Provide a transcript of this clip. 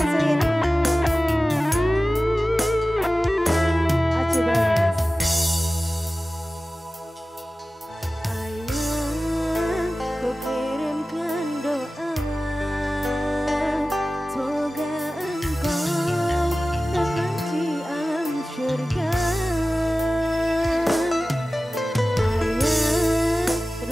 Thanks, Serena.